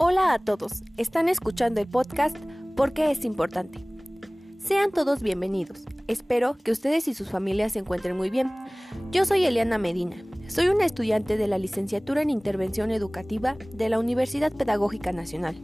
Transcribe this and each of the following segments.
Hola a todos, están escuchando el podcast Porque es importante. Sean todos bienvenidos. Espero que ustedes y sus familias se encuentren muy bien. Yo soy Eliana Medina. Soy una estudiante de la licenciatura en Intervención Educativa de la Universidad Pedagógica Nacional.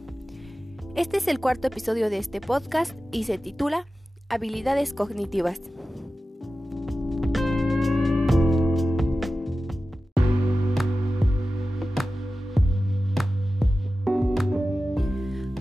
Este es el cuarto episodio de este podcast y se titula Habilidades cognitivas.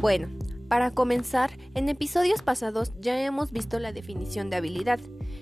Bueno, para comenzar, en episodios pasados ya hemos visto la definición de habilidad,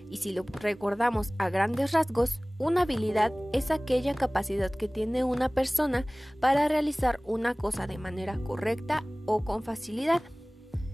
y si lo recordamos a grandes rasgos, una habilidad es aquella capacidad que tiene una persona para realizar una cosa de manera correcta o con facilidad.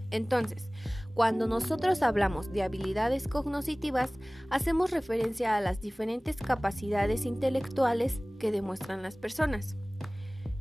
Entonces, cuando nosotros hablamos de habilidades cognitivas, hacemos referencia a las diferentes capacidades intelectuales que demuestran las personas.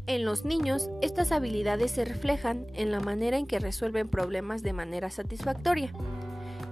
En los niños, estas habilidades se reflejan en la manera en que resuelven problemas de manera satisfactoria.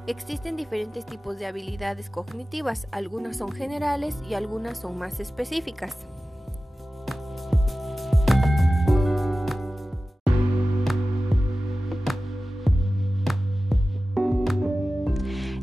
Existen diferentes tipos de habilidades cognitivas, algunas son generales y algunas son más específicas.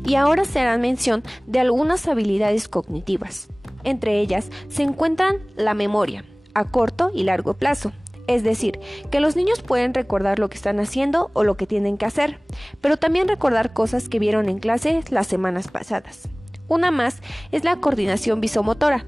Y ahora se hará mención de algunas habilidades cognitivas. Entre ellas se encuentran la memoria, a corto y largo plazo. Es decir, que los niños pueden recordar lo que están haciendo o lo que tienen que hacer, pero también recordar cosas que vieron en clase las semanas pasadas. Una más es la coordinación visomotora.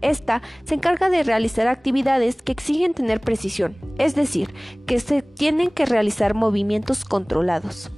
Esta se encarga de realizar actividades que exigen tener precisión, es decir, que se tienen que realizar movimientos controlados.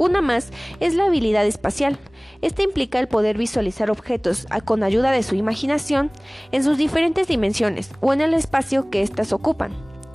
Una más es la habilidad espacial. Esta implica el poder visualizar objetos con ayuda de su imaginación en sus diferentes dimensiones o en el espacio que éstas ocupan.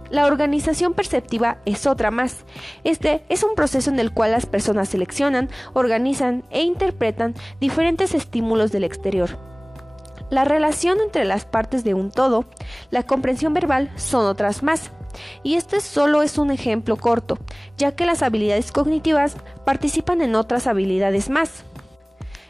La organización perceptiva es otra más. Este es un proceso en el cual las personas seleccionan, organizan e interpretan diferentes estímulos del exterior. La relación entre las partes de un todo, la comprensión verbal son otras más. Y este solo es un ejemplo corto, ya que las habilidades cognitivas participan en otras habilidades más.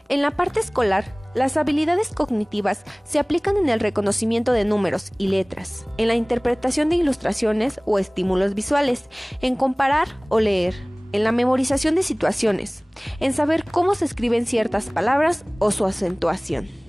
En la parte escolar, las habilidades cognitivas se aplican en el reconocimiento de números y letras, en la interpretación de ilustraciones o estímulos visuales, en comparar o leer, en la memorización de situaciones, en saber cómo se escriben ciertas palabras o su acentuación.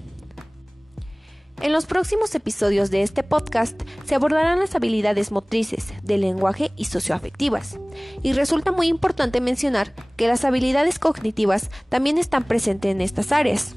En los próximos episodios de este podcast se abordarán las habilidades motrices, del lenguaje y socioafectivas. Y resulta muy importante mencionar que las habilidades cognitivas también están presentes en estas áreas.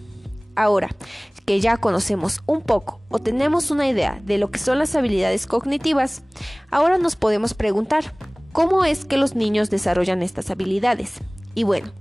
Ahora que ya conocemos un poco o tenemos una idea de lo que son las habilidades cognitivas, ahora nos podemos preguntar, ¿cómo es que los niños desarrollan estas habilidades? Y bueno,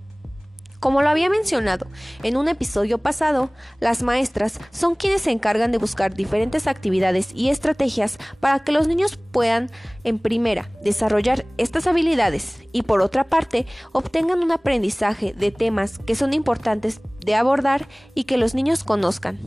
como lo había mencionado en un episodio pasado, las maestras son quienes se encargan de buscar diferentes actividades y estrategias para que los niños puedan, en primera, desarrollar estas habilidades y por otra parte, obtengan un aprendizaje de temas que son importantes de abordar y que los niños conozcan.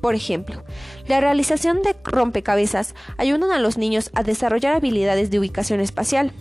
Por ejemplo, la realización de rompecabezas ayudan a los niños a desarrollar habilidades de ubicación espacial.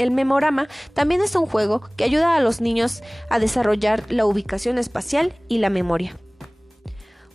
El memorama también es un juego que ayuda a los niños a desarrollar la ubicación espacial y la memoria.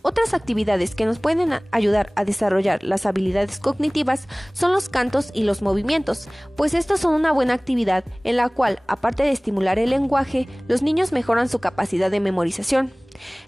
Otras actividades que nos pueden ayudar a desarrollar las habilidades cognitivas son los cantos y los movimientos, pues estos son una buena actividad en la cual, aparte de estimular el lenguaje, los niños mejoran su capacidad de memorización.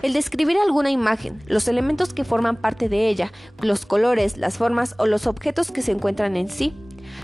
El describir alguna imagen, los elementos que forman parte de ella, los colores, las formas o los objetos que se encuentran en sí,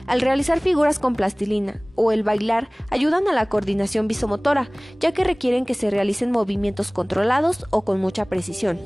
al realizar figuras con plastilina o el bailar ayudan a la coordinación visomotora, ya que requieren que se realicen movimientos controlados o con mucha precisión.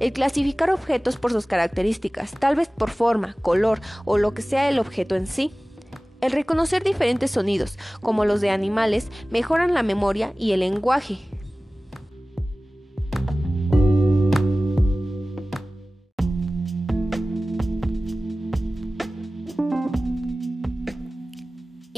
El clasificar objetos por sus características, tal vez por forma, color o lo que sea el objeto en sí. El reconocer diferentes sonidos, como los de animales, mejoran la memoria y el lenguaje,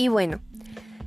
Y bueno,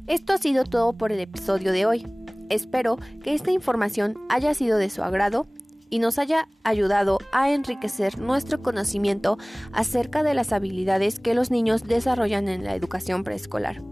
esto ha sido todo por el episodio de hoy. Espero que esta información haya sido de su agrado y nos haya ayudado a enriquecer nuestro conocimiento acerca de las habilidades que los niños desarrollan en la educación preescolar.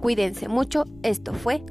Cuídense mucho, esto fue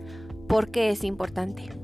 porque es importante.